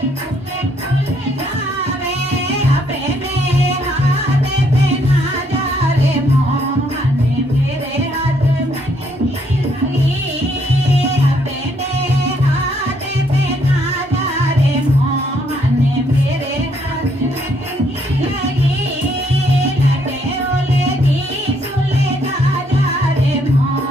Thank you.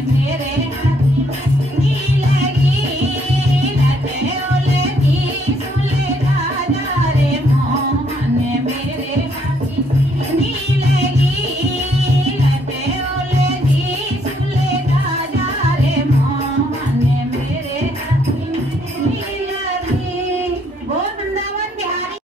and did it.